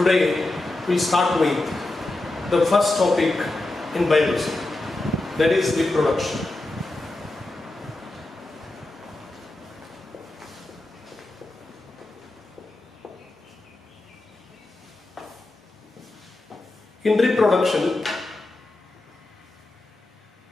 Today we start with the first topic in biology that is reproduction. In reproduction,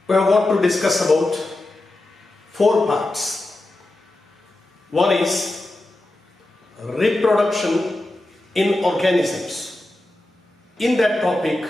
we have got to discuss about four parts. One is reproduction in organisms. In that topic,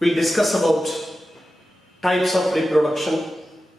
we'll discuss about types of reproduction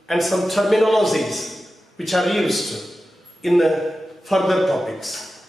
and some terminologies which are used in the further topics.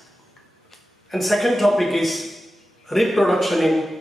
And second topic is reproduction in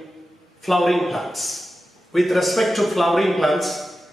flowering plants. With respect to flowering plants,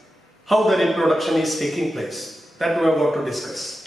how the reproduction is taking place. That we are going to discuss.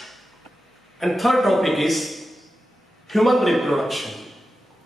And third topic is human reproduction.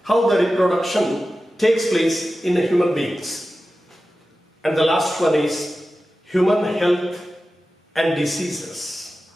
How the reproduction takes place in human beings. And the last one is human health and diseases.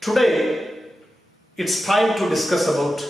Today, it's time to discuss about,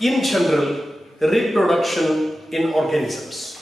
in general, reproduction in organisms.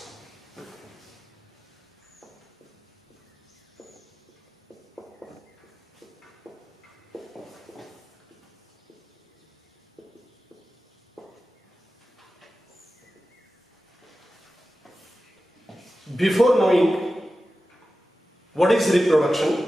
Before knowing what is reproduction,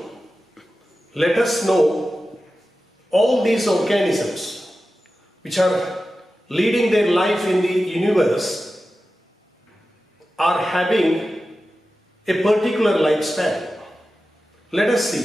let us know all these organisms which are leading their life in the universe are having a particular lifespan. Let us see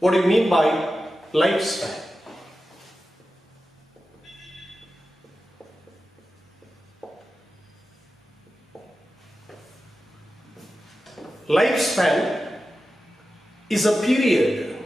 what you mean by lifespan. Lifespan is a period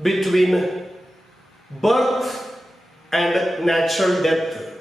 between birth and natural death.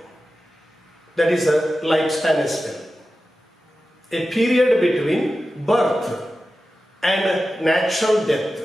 That is a lifespan as well. A period between birth and natural death.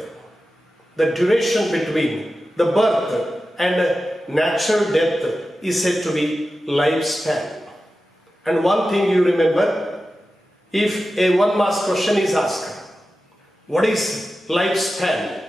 The duration between the birth and natural death is said to be lifespan. And one thing you remember if a one mass question is asked, what is lifespan?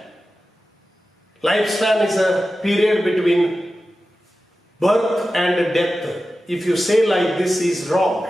Lifespan is a period between birth and death. If you say like this is wrong,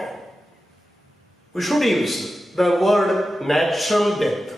we should use the word natural death.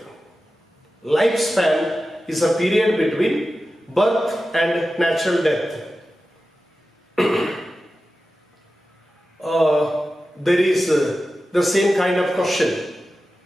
Lifespan is a period between birth and natural death. uh, there is uh, the same kind of question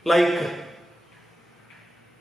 like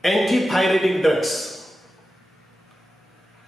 antipyretic drugs.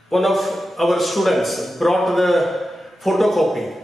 One of our students brought the photocopy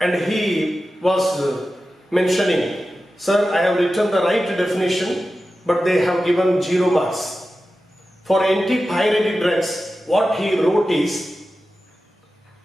and he was mentioning, Sir, I have written the right definition but they have given zero marks. For antipyretic drugs, what he wrote is,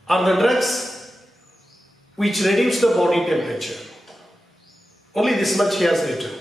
are the drugs which reduce the body temperature. Only this much he has written.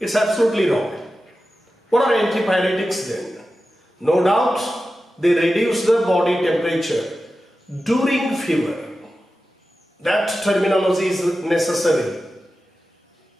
It's absolutely wrong. What are antipyretics then? No doubt they reduce the body temperature during fever. That terminology is necessary.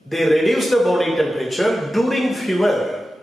They reduce the body temperature during fever.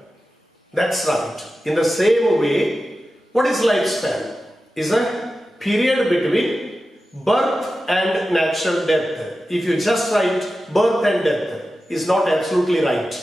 That's right. In the same way, what is lifespan? Is a period between birth and natural death. If you just write birth and death, is not absolutely right.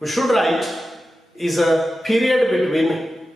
We should write is a period between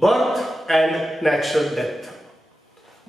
birth and natural death.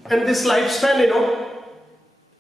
And this lifespan, you know,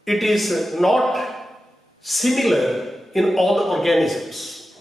it is not similar in all organisms.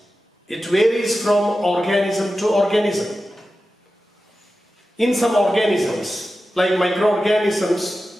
It varies from organism to organism. In some organisms, like microorganisms,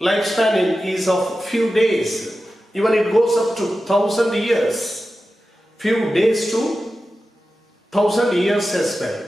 lifespan is of few days even it goes up to thousand years. Few days to thousand years as well.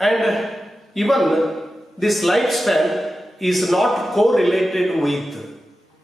And even this lifespan is not correlated with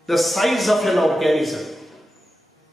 the size of an organism.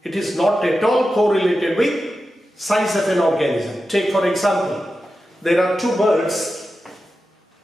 It is not at all correlated with size of an organism. Take for example, there are two birds,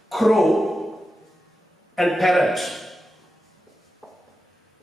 crow and parrot.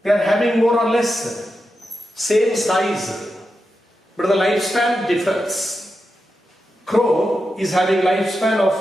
They are having more or less same size, but the lifespan differs. Crow is having lifespan of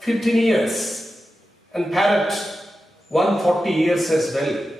15 years and parrot 140 years as well.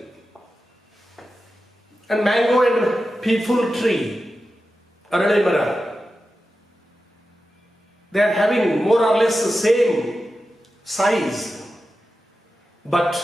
And mango and peepul tree, Aralemara, they are having more or less the same size, but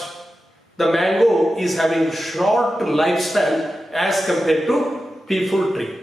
the mango is having short lifespan as compared to peepul tree.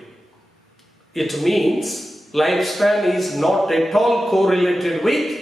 It means lifespan is not at all correlated with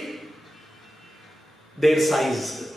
their size.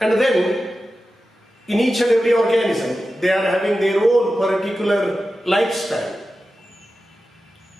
And then in each and every organism, they are having their own particular lifespan.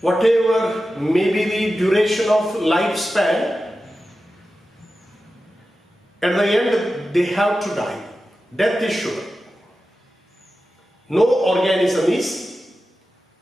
Whatever may be the duration of lifespan, at the end they have to die. Death is sure. No organism is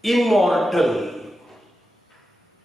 immortal.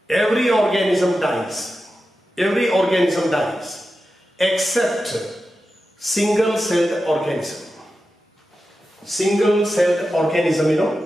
Every organism dies. Every organism dies except single celled organism. Single celled organism, you know.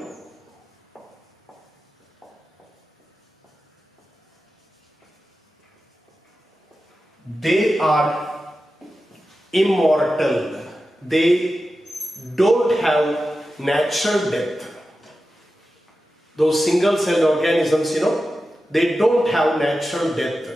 They are immortal. They don't have natural death. Those single celled organisms, you know, they don't have natural death.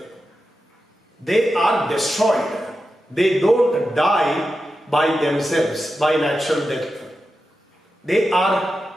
They are destroyed. They don't die by themselves, by natural death. They are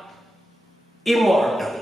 immortal.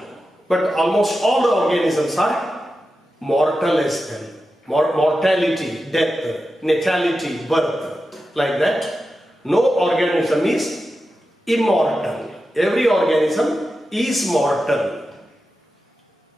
But almost all the organisms are mortal as well. Mor- mortality, death, natality, birth, like that. No organism is immortal. Every organism is mortal.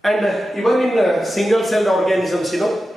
And uh, even in uh, single-celled organisms, you know,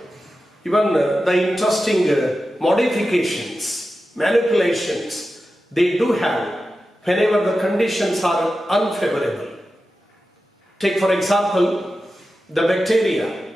even uh, the interesting uh, modifications, manipulations, they do have whenever the conditions are unfavorable. Take for example, the bacteria.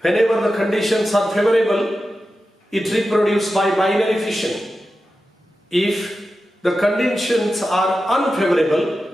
Whenever the conditions are favorable, it reproduces by binary fission. If the conditions are unfavorable,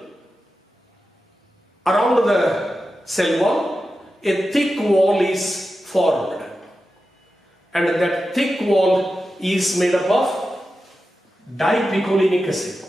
around the cell wall, a thick wall is formed. And that thick wall is made up of dipicolinic acid.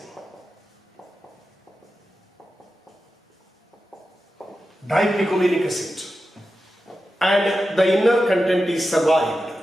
Dipicolinic acid. And the inner content is survived.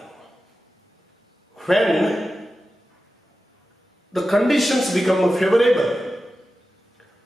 When the conditions become favorable,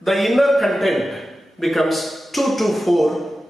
the inner content becomes 2 to 4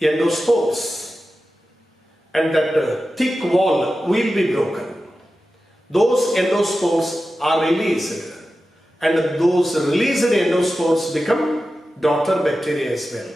endospores and that uh, thick wall will be broken. Those endospores are released and those released endospores become daughter bacteria as well.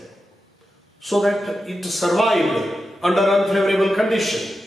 So that it survived under unfavorable condition.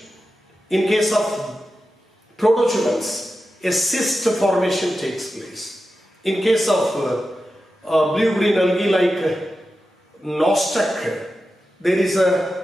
In case of protozoans, a cyst formation takes place. In case of uh, uh, blue-green algae like uh, nostoc, there is a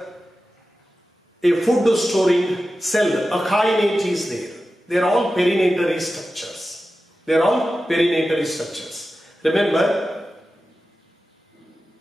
a food storing cell, a akinete is there. They are all perennating structures. They are all perennating structures. Remember,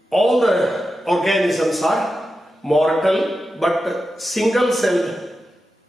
all the organisms are mortal, but single celled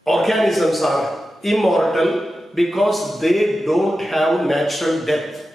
organisms are immortal because they don't have natural death.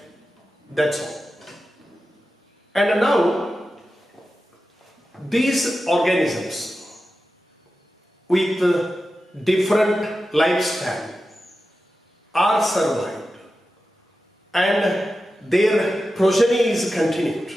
That's all. And now, these organisms with different lifespan are survived and their progeny is continued.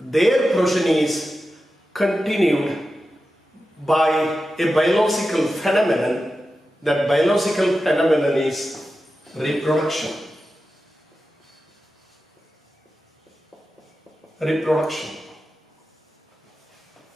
Their progeny is continued by a biological phenomenon. That biological phenomenon is reproduction. Reproduction.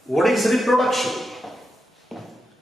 What is reproduction?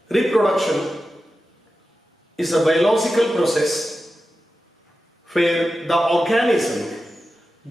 Reproduction is a biological process where the organism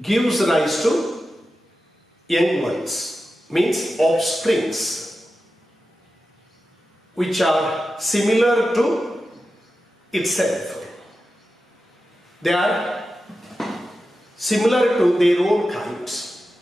gives rise to young ones, means offsprings, which are similar to itself. They are similar to their own kinds.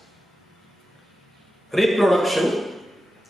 Reproduction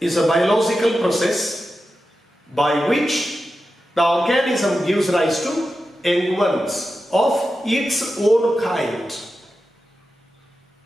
is a biological process by which the organism gives rise to young ones of its own kind.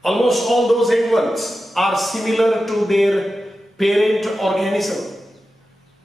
Almost all those young ones are similar to their parent organism.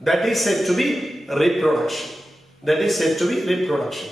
That is said to be reproduction. That is said to be reproduction.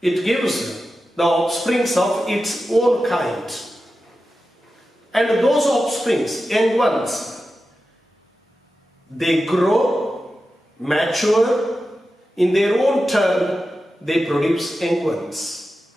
It gives the offsprings of its own kind. And those offsprings, young ones, they grow, mature, in their own turn, they produce young ones.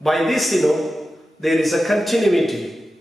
By this, you know, there is a continuity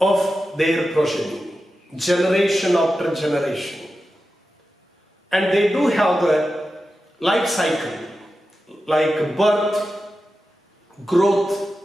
of their progeny, generation after generation. And they do have the life cycle, like birth, growth,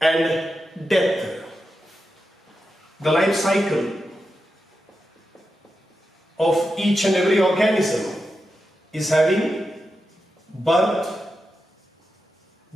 and death. The life cycle of each and every organism is having birth,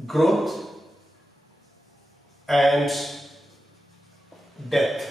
growth, and death.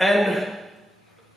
And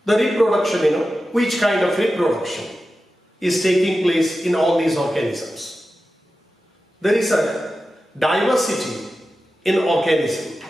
the reproduction, you know, which kind of reproduction is taking place in all these organisms. There is a diversity in organism.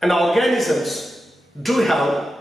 And organisms do have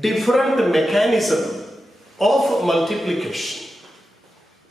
different mechanism of multiplication.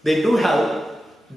They do have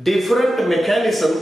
different mechanism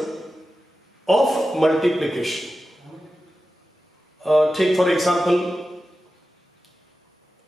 of multiplication. Uh, take for example,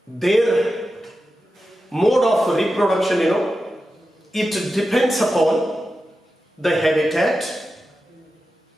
their mode of reproduction, you know, it depends upon the habitat,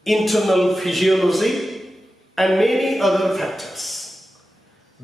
internal physiology and many other factors.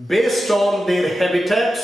Based on their habitat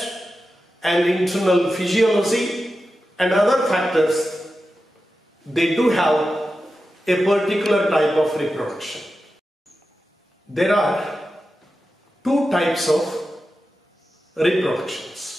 and internal physiology and other factors, they do have a particular type of reproduction. There are two types of reproductions.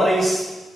One is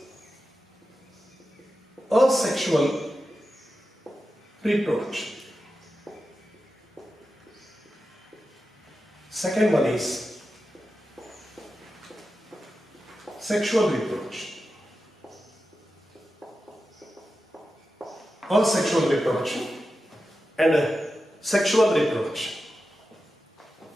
asexual reproduction. Second one is sexual reproduction. Asexual reproduction and sexual reproduction.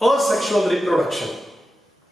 Asexual reproduction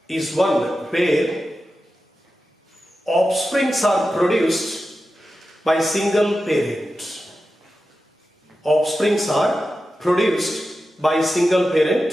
is one where offsprings are produced by single parent. Offsprings are produced by single parent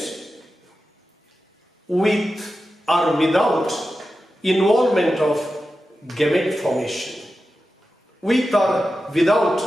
with or without involvement of gamete formation. With or without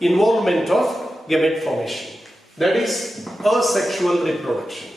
involvement of gamete formation. That is asexual reproduction.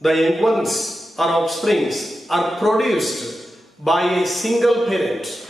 The young ones or offsprings are produced by a single parent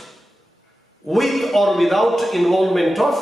with or without involvement of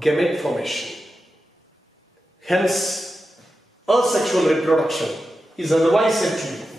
gamete formation. Hence, asexual reproduction is otherwise said to be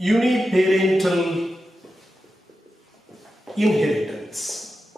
uniparental inheritance.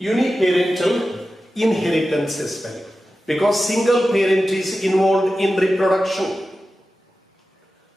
Uniparental inheritance as well because single parent is involved in reproduction.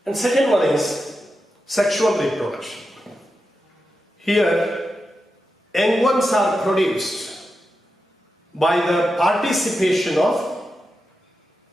And second one is sexual reproduction. Here, young ones are produced by the participation of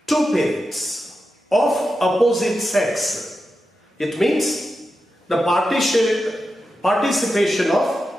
two parents of opposite sex. It means the participation of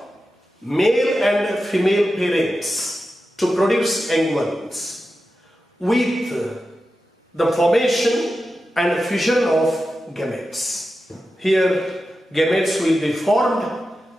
male and female parents to produce young ones with the formation and fission of gametes. Here gametes will be formed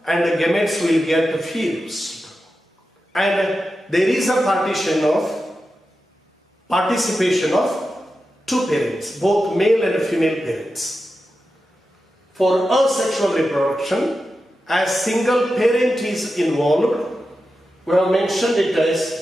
and the gametes will get fused. And there is a partition of participation of two parents, both male and female parents. For asexual reproduction, as single parent is involved, we have mentioned it as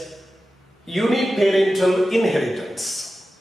uniparental inheritance.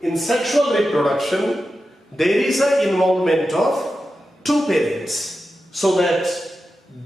In sexual reproduction, there is an involvement of two parents so that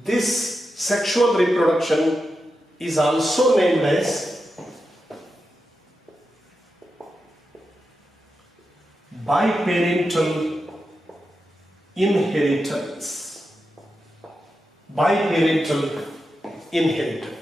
this sexual reproduction is also named as biparental inheritance. Biparental inheritance.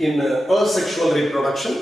In uh, asexual reproduction,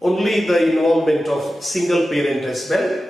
only the involvement of single parent as well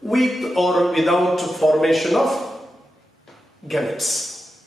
with or without formation of gametes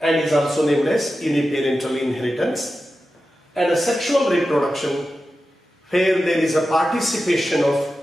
and is also named as uniparental inheritance. And a sexual reproduction where there is a participation of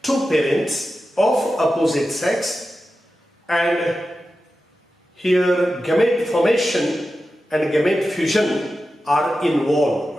two parents of opposite sex and here gamete formation and gamete fusion are involved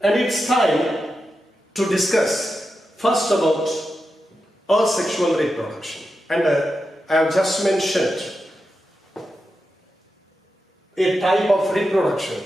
and it's time to discuss first about asexual reproduction. And uh, I have just mentioned a type of reproduction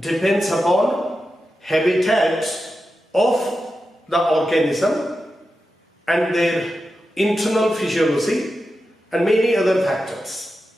depends upon habitat of the organism and their internal physiology and many other factors.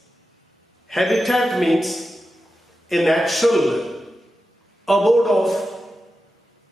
Habitat means a natural abode of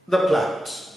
the plant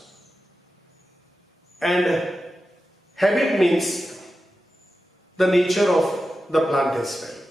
and Habit means the nature of the plant as well.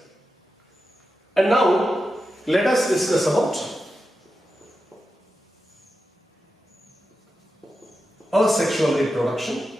And now let us discuss about asexual reproduction.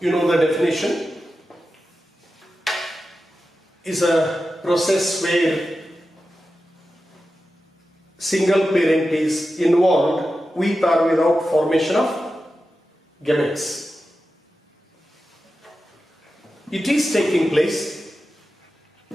You know the definition is a process where single parent is involved with or without formation of gametes. It is taking place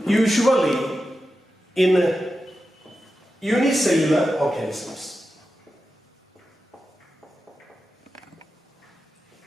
usually in unicellular organisms.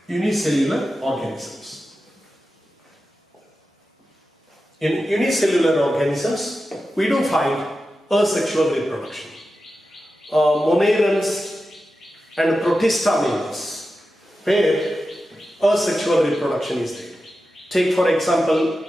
Unicellular organisms. In unicellular organisms, we do find asexual reproduction uh, monerans and protista members where asexual reproduction is there. Take for example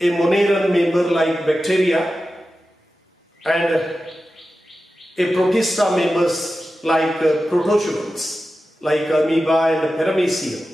a moneran member like bacteria and a protista members like uh, protozoans like uh, amoeba and paramecium.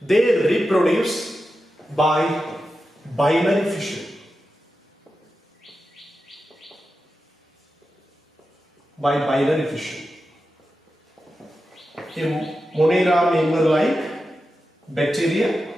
They reproduce by binary fission. by binary fission. A Monera member like bacteria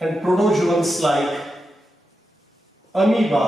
and protozoans like amoeba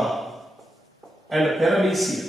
and paramecium.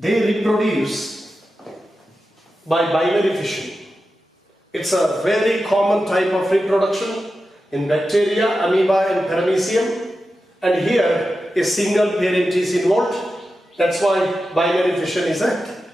They reproduce by binary fission. It's a very common type of reproduction in bacteria, amoeba and paramecium and here a single parent is involved. That's why binary fission is a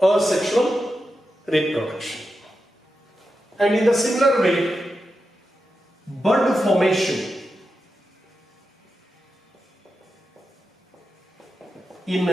asexual reproduction. And in the similar way, bud formation in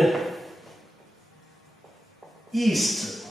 yeast,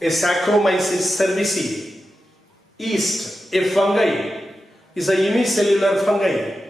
a Saccharomyces cerevisiae, yeast, a fungi, is a unicellular fungi.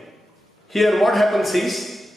Here what happens is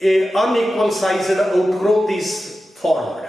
a unequal sized outgrowth is formed.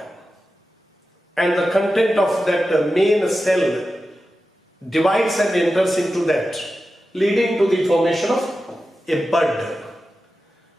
And the content of that main cell divides and enters into that leading to the formation of a bud.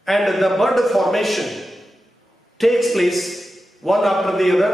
And the bud formation takes place one after the other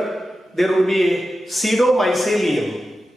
there will be a pseudomycelium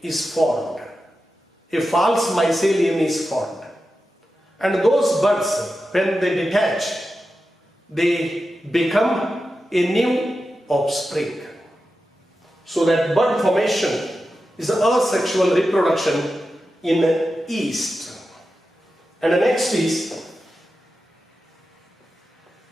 is formed a false mycelium is formed and those buds, when they detach, they become a new offspring. So that bud formation is asexual reproduction in yeast. And the next is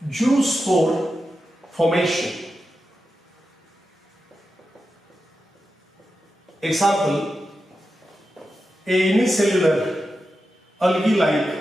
zoospore formation. Example, a unicellular algae-like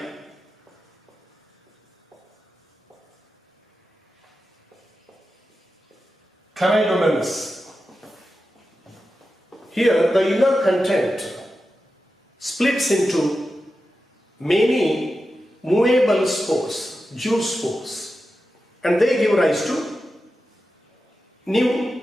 Chlamydomonas. Here the inner content splits into many movable spores, zoospores and they give rise to new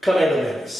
chlamydomonas.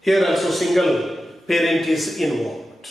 Here also single parent is involved.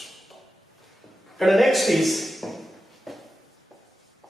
And the next is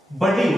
budding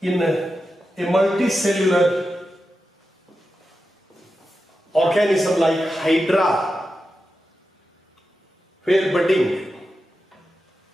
in a, a multicellular organism like Hydra, where budding,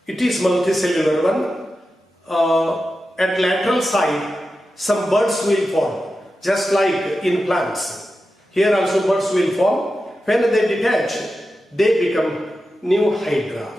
it is multicellular one. Uh, at lateral side, some buds will form, just like in plants. Here also buds will form. When they detach, they become new Hydra.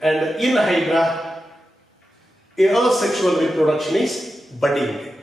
And in Hydra, asexual reproduction is budding.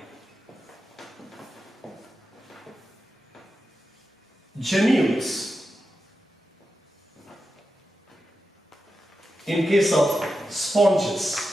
Gemmules. In case of sponges,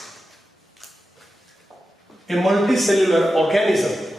a multicellular organism.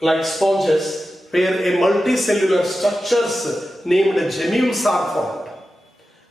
Like sponges where a multicellular structures named gemmules are formed.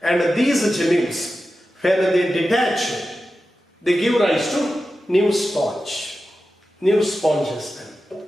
And these gemmules when they detach they give rise to new sponge new sponges then.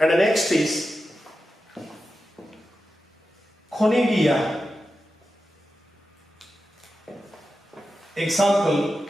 And the next is conidia example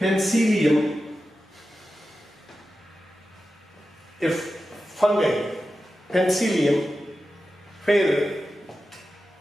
Penicillium if fungi, Penicillium, where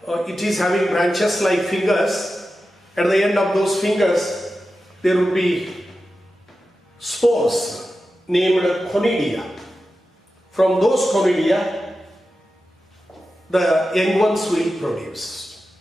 uh, it is having branches like fingers, at the end of those fingers there would be spores named conidia. From those conidia, the young ones will produce.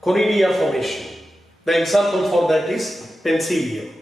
Conidia formation. The example for that is penicillium.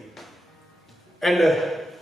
And uh,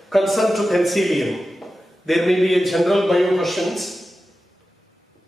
concern to penicillium, there may be a general bio questions.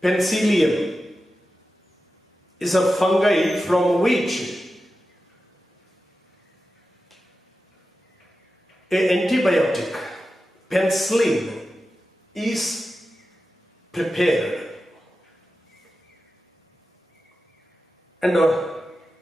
Penicillium is a fungi from which a antibiotic penicillin is prepared. And uh,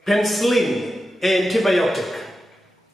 penicillin, antibiotic,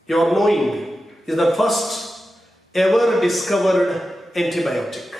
your knowing, is the first ever discovered antibiotic.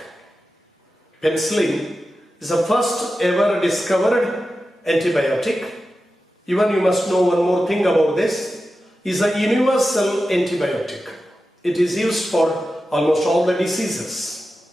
Penicillin is the first ever discovered antibiotic. Even you must know one more thing about this, is a universal antibiotic. It is used for almost all the diseases.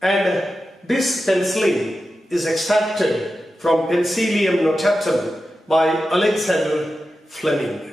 And this penicillin is extracted from Penicillium notatum by Alexander Fleming.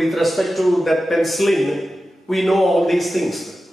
With respect to that penicillin, we know all these things.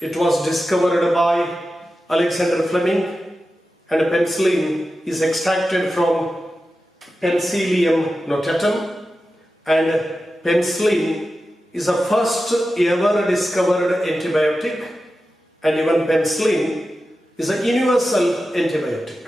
It was discovered by Alexander Fleming and penicillin is extracted from Penicillium notatum and penicillin is the first ever discovered antibiotic and even penicillin is a universal antibiotic.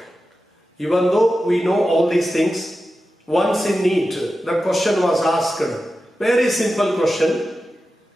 Even though we know all these things, once in need, the question was asked, very simple question,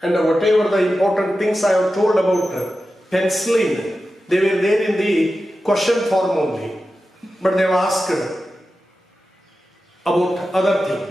and whatever the important things I have told about uh, penicillin, they were there in the question form only, but they were asked uh, about other thing.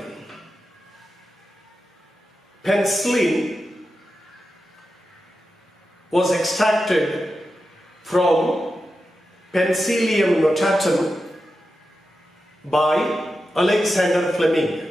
Penicillin was extracted from Penicillium notatum by Alexander Fleming.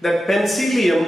That Penicillium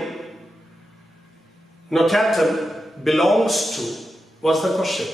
notatum belongs to was the question.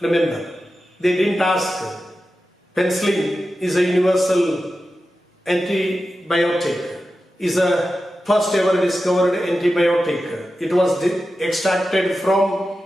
Remember, they didn't ask penicillin is a universal antibiotic, is a first ever discovered antibiotic. It was extracted from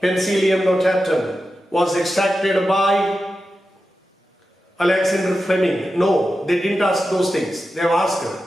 Penicillium notatum, was extracted by Alexander Fleming. No, they didn't ask those things. They have asked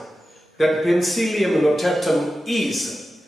that Penicillium notatum is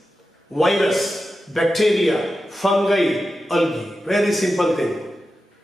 virus, bacteria, fungi, algae. Very simple thing.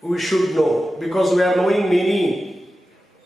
We should know because we are knowing many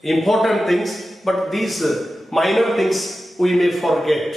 important things, but these uh, minor things we may forget.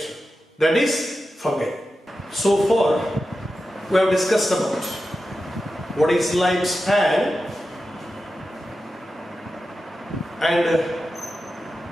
That is fungi. So far, we have discussed about what is lifespan and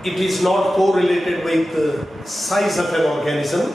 it is not correlated with the size of an organism.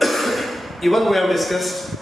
Even we have discussed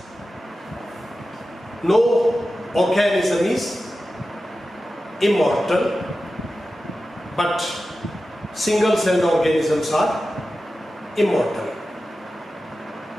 no organism is immortal, but single celled organisms are immortal.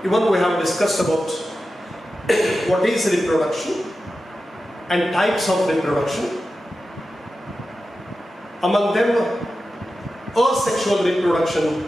Even we have discussed about what is reproduction and types of reproduction among them asexual reproduction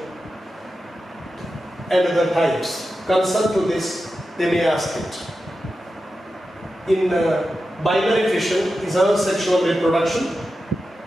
and other types. Concerned to this, they may ask it. In uh, binary fission is asexual reproduction.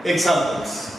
Examples.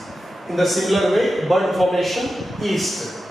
In the similar way, bud formation, yeast.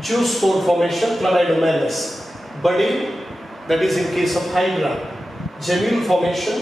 Zoospore formation, Chlamydomonas. Budding, that is in case of Hydra. Gemmule formation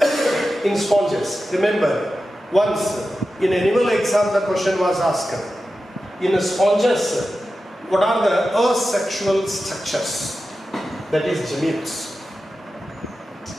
in sponges. Remember, once in animal exam the question was asked. In sponges, what are the asexual structures? That is gametes.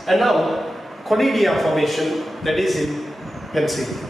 And now conidia formation that is in penicillium.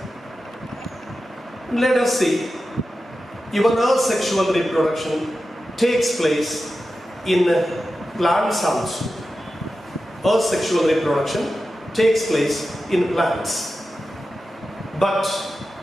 Let us see even asexual reproduction takes place in plants also. Asexual reproduction takes place in plants but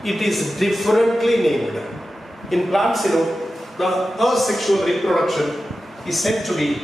it is differently named. In plants, you know, the asexual reproduction is said to be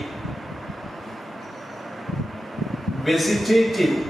vegetative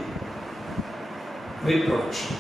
reproduction.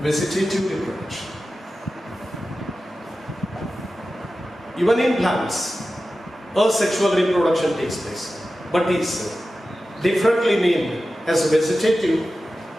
Vegetative reproduction. Even in plants, asexual reproduction takes place, but is differently named as vegetative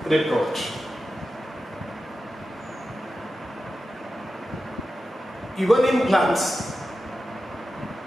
reproduction. Even in plants,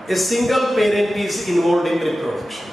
a single parent is involved in reproduction.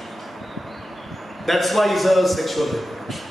That's why it's a sexual reproduction.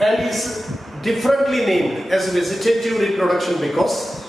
And is differently named as vegetative reproduction because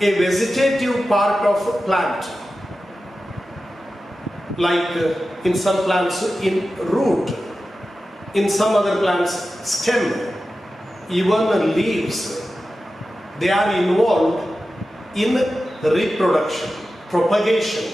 a vegetative part of plant like uh, in some plants in root, in some other plants stem, even leaves. They are involved in reproduction, propagation,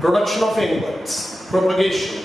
production of animals, propagation.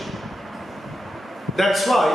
That's why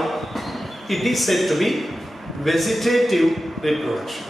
it is said to be vegetative reproduction.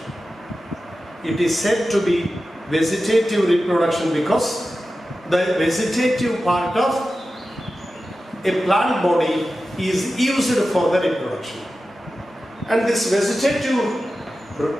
It is said to be vegetative reproduction because the vegetative part of a plant body is used for the reproduction. And this vegetative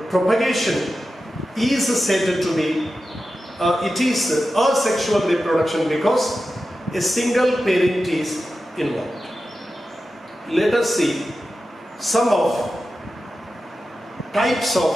propagation is said to be, uh, it is asexual reproduction because a single parent is involved. Let us see some of types of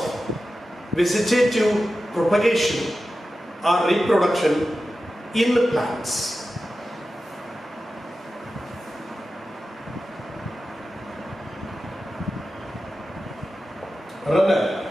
vegetative propagation or reproduction in plants. Runner.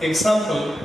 Example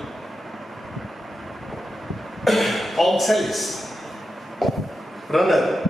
Oxalis. Runner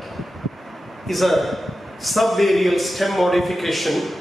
is a subaerial stem modification.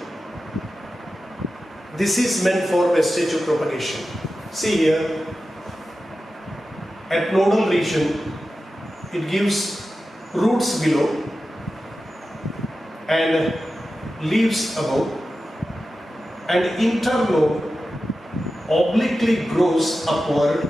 This is meant for vestigial propagation. See here, at nodal region it gives roots below and leaves above. And internode obliquely grows upward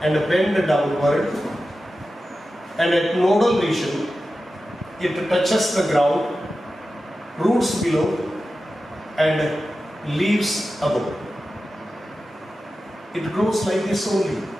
and bend downward. And at nodal region it touches the ground roots below and leaves above. It grows like this only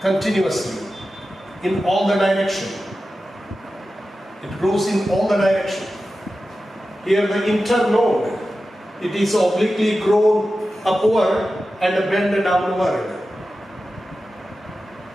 continuously in all the direction. It grows in all the direction. Here the internode It is obliquely grown upward and bent downward.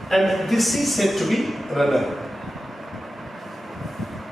And this is said to be runner.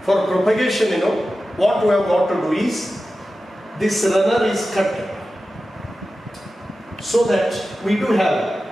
For propagation, you know, what we have got to do is this runner is cut so that we do have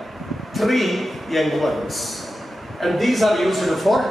three young ones. And these are used for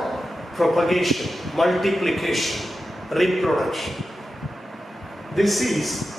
propagation, multiplication, reproduction. This is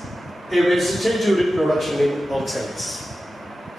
a vegetative reproduction in oxalis,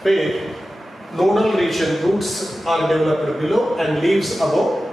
where nodal region roots are developed below and leaves above,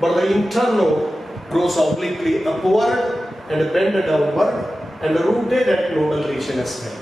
but the internode grows obliquely upward and bend downward and rooted at nodal region as well.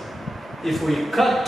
If we cut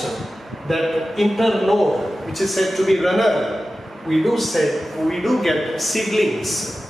that internode, which is said to be runner, we do say we do get seedlings,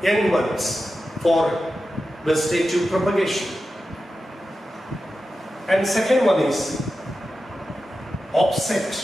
young ones for vegetative propagation. And second one is offset.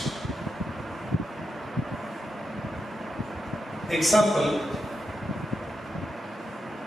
Example,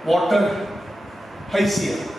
water hyacinth.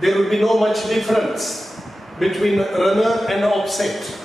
There will be no much difference between runner and offset.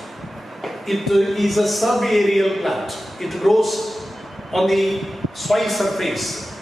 It is a sub-aerial plant. It grows on the soil surface.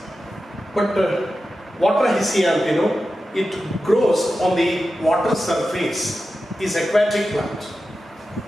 But uh, water hyacinth, you know, it grows on the water surface, is aquatic plant.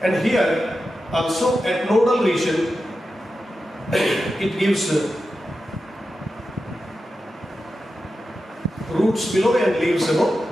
And here also at nodal region, it gives uh, roots below and leaves above.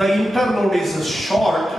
The internode is short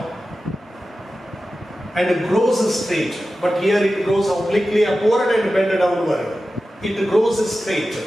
and grows straight, but here it grows obliquely upward and bend downward. It grows straight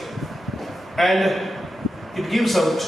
and it gives out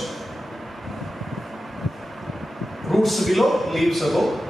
roots below, leaves above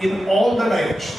in all the direction.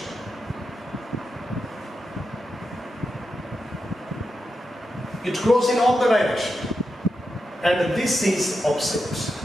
It grows in all the direction and this is offset.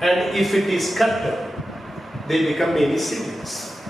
And if it is cut, they become many seedlings.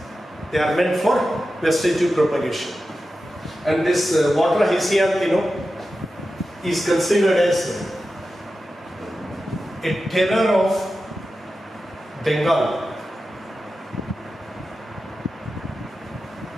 They are meant for vegetative propagation. And this uh, water hyacinth, you know, is considered as a terror of Bengal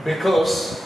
because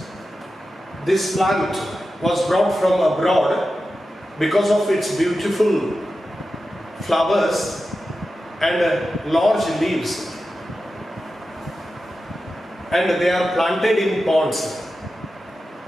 this plant was brought from abroad because of its beautiful flowers and uh, large leaves. And they are planted in ponds.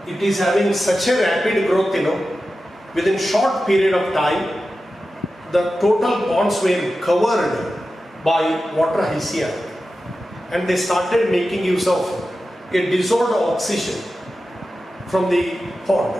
It is having such a rapid growth you know. Within short period of time the total ponds were covered by water hyacinth and they started making use of a dissolved oxygen from the pond.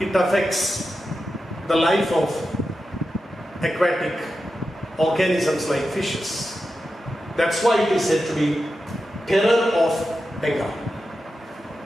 It affects the life of aquatic organisms like fishes. That's why it is said to be terror of Bengal.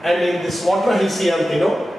And in this water hyacinth, you know,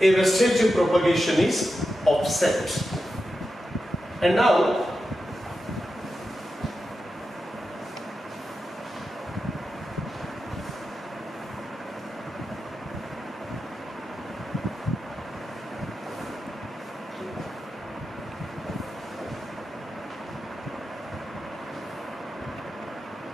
a vegetative propagation is offset. And now,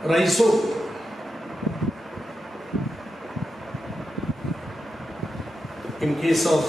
rhizome. In case of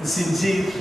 ginger,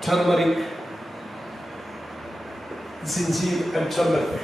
turmeric, ginger and turmeric.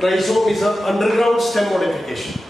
Rhizome is an underground stem modification.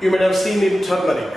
You might have seen in turmeric.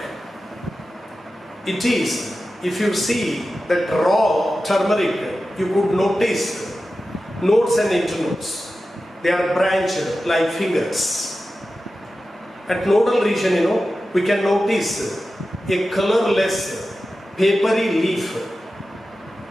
It is, if you see that raw turmeric you could notice nodes and internodes. They are branched like fingers. At nodal region, you know, we can notice a colorless papery leaf.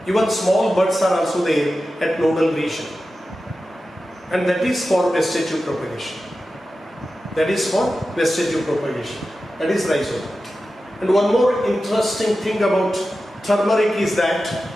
Even small buds are also there at nodal region. And that is for vegetative propagation. That is for vegetative propagation. That is rhizome. And one more interesting thing about turmeric is that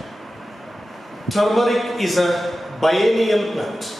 turmeric is a biennial plant.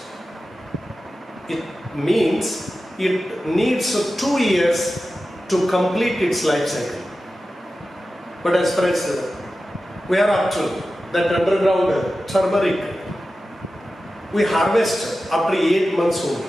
It means it needs two years to complete its life cycle. But as far as we are up to that underground turmeric, we harvest after eight months only.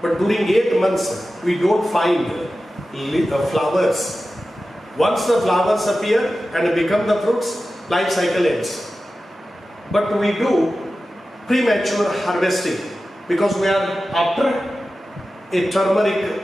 But during eight months, we don't find uh, flowers. Once the flowers appear and become the fruits, life cycle ends. But we do premature harvesting because we are after a turmeric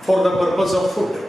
for the purpose of food.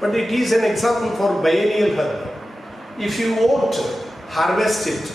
But it is an example for biennial herb. If you won't harvest it,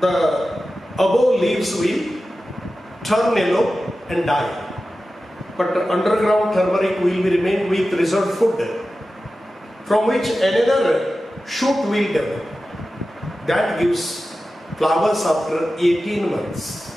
the above leaves will turn yellow and die. But underground turmeric will remain with reserved food from which another shoot will develop. That gives flowers after 18 months.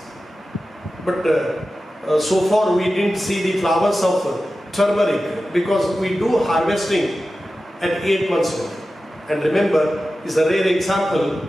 But uh, uh, so far we didn't see the flowers of uh, turmeric because we do harvesting at 8 months only. And remember, is a rare example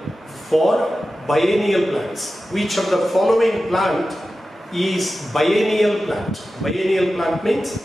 for biennial plants. Which of the following plant is biennial plant? Biennial plant means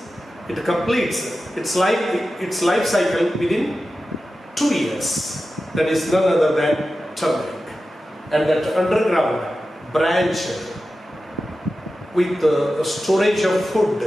it completes its life, its life cycle within two years. That is none other than turmeric. And that underground branch with uh, storage of food,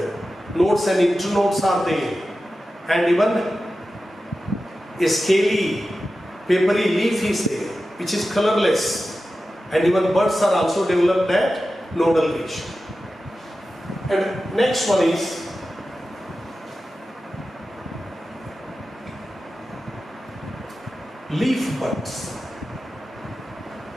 nodes and internodes are there, and even a scaly, papery leaf is there, which is colorless, and even birds are also developed at nodal region. And next one is leaf buds.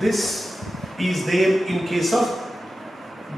This is there in case of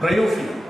bryophyllum.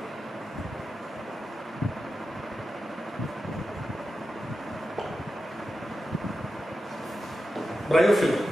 Bryophyllum.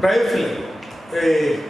Bryophyllum, a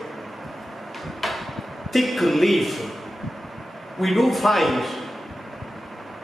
thick leaf. We do find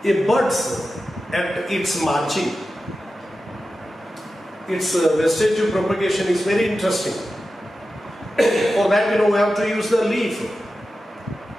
a buds at its margin. Its uh, vegetative propagation is very interesting. For that, you know, we have to use the leaf.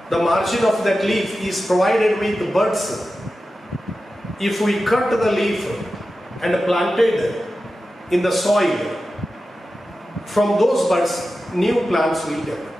The margin of that leaf is provided with buds. If we cut the leaf and planted in the soil, from those buds, new plants will develop.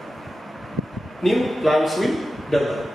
New plants will develop.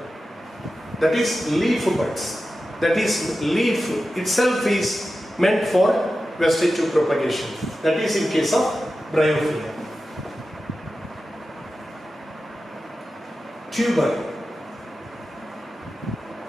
That is leaf buds. That is leaf itself is meant for vegetative propagation. That is in case of bryophyllum. Tuber.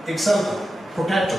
Example, potato.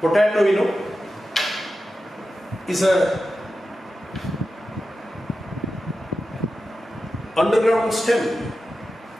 Potato, you know, is a underground stem.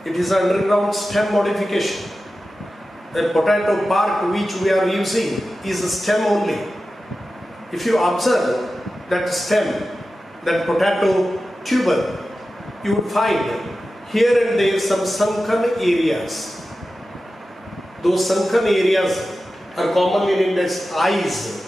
It is an underground stem modification. The potato bark which we are using is a stem only. If you observe that stem, that potato tuber, you would find here and there some sunken areas. Those sunken areas are commonly named as eyes,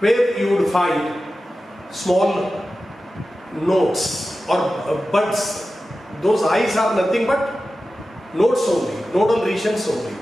where you would find small nodes or buds. Those eyes are nothing but nodes only, nodal regions only,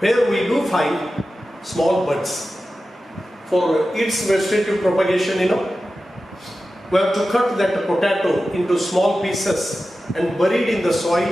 where we do find small buds. For its vegetative propagation, you know, we have to cut that potato into small pieces and buried in the soil,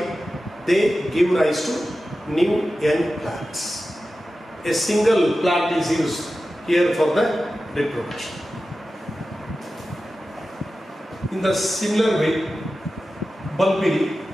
they give rise to new young plants. A single plant is used here for the reproduction. In the similar way, bulbil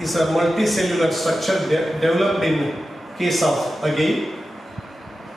is a multicellular structure de- developed in case of again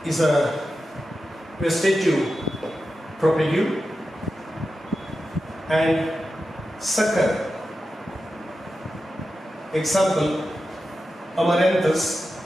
is a vegetative propagule and sucker. Example, amaranthus.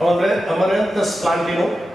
Amaranthus plant, you know,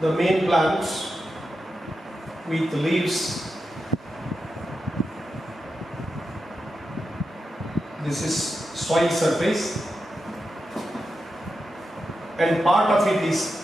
the main plants with leaves. This is soil surface and part of it is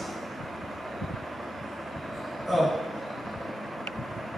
uh,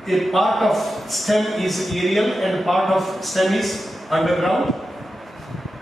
a part of stem is aerial and part of stem is underground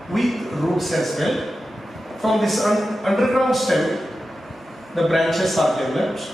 with roots as well. From this un- underground stem, the branches are developed.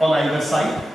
On either side.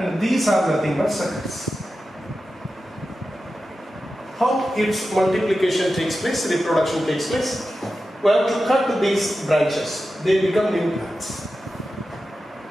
And these are nothing but suckers. How its multiplication takes place, reproduction takes place? We have to cut these branches. They become new plants.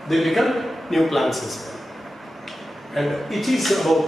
They become new plants as well. And it is about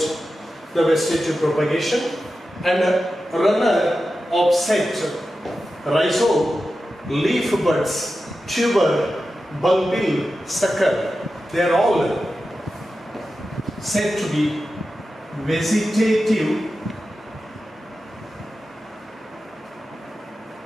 the vegetative propagation and runner offset, rhizome, leaf buds, tuber, bulbil, sucker. They are all said to be vegetative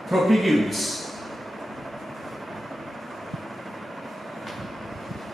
propagules.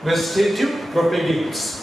Vegetative propagules.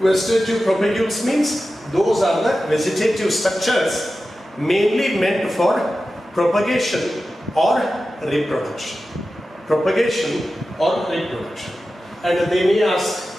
Vegetative propagules means those are the vegetative structures mainly meant for propagation or reproduction. Propagation or reproduction. And they may ask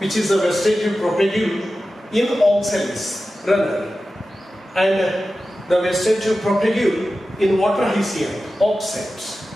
which is a vegetative propagule in oxalis runner. And uh, the vegetative propagule in water hyacinth, oxalis,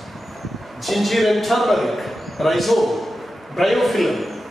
ginger and turmeric, rhizome, bryophyllum,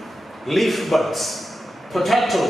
leaf buds, potato,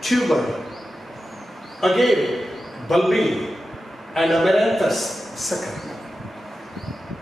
tuber, agave, bulbil, and amaranthus sucker.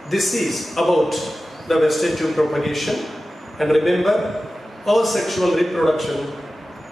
This is about the vegetative propagation. And remember asexual reproduction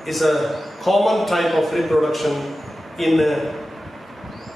is a common type of reproduction in uh,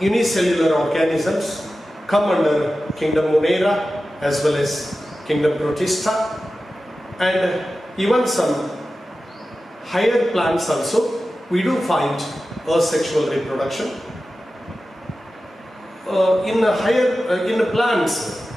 unicellular organisms come under kingdom Monera as well as kingdom Protista and even some higher plants also we do find asexual reproduction. Uh, in higher uh, in plants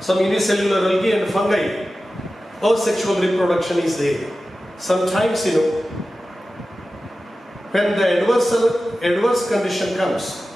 some unicellular algae and fungi asexual reproduction is there. Sometimes, you know, when the adverse, adverse condition comes,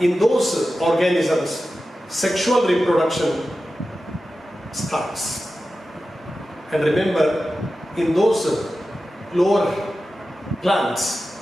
in those organisms, sexual reproduction starts. And remember, in those lower plants,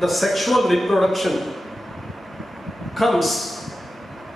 the sexual reproduction comes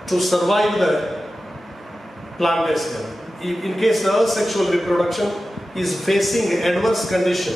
to survive the plant as well in case the sexual reproduction is facing adverse condition,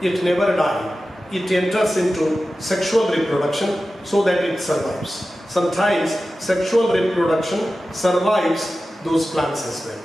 it never die. It enters into sexual reproduction so that it survives. Sometimes sexual reproduction survives those plants as well.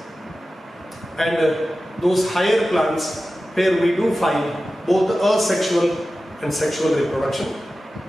And uh, those higher plants where we do find both asexual and sexual reproduction.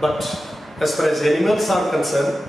But as far as animals are concerned,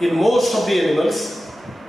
in most of the animals,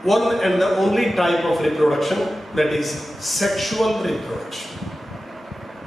one and the only type of reproduction that is sexual reproduction.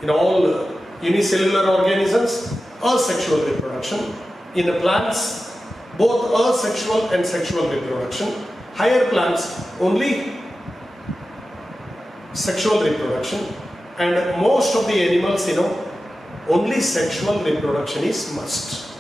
In all unicellular organisms, asexual reproduction. In plants, both asexual and sexual reproduction. Higher plants, only sexual reproduction. And most of the animals, you know, only sexual reproduction is must.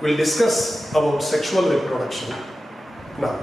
We'll discuss about sexual reproduction now.